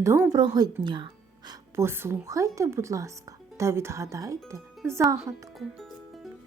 Доброго дня! Послухайте, будь ласка, та відгадайте загадку.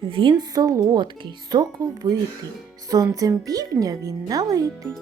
Він солодкий, соковитий, сонцем півдня він налитий.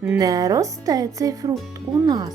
Не росте цей фрукт у нас,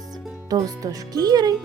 товстошкірий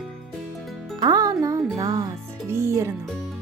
ананас, вірно.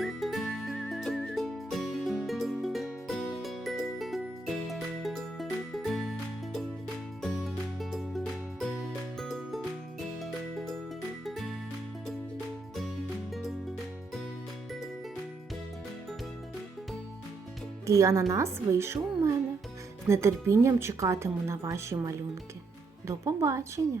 Такий ананас вийшов у мене. З нетерпінням чекатиму на ваші малюнки. До побачення!